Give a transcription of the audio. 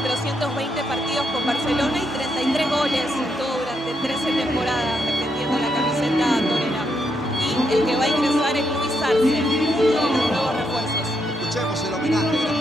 420 partidos con Barcelona y 33 goles, todo durante 13 temporadas defendiendo la camiseta torera. Y el que va a ingresar es Luis Arce, uno los nuevos refuerzos. Escuchemos el homenaje.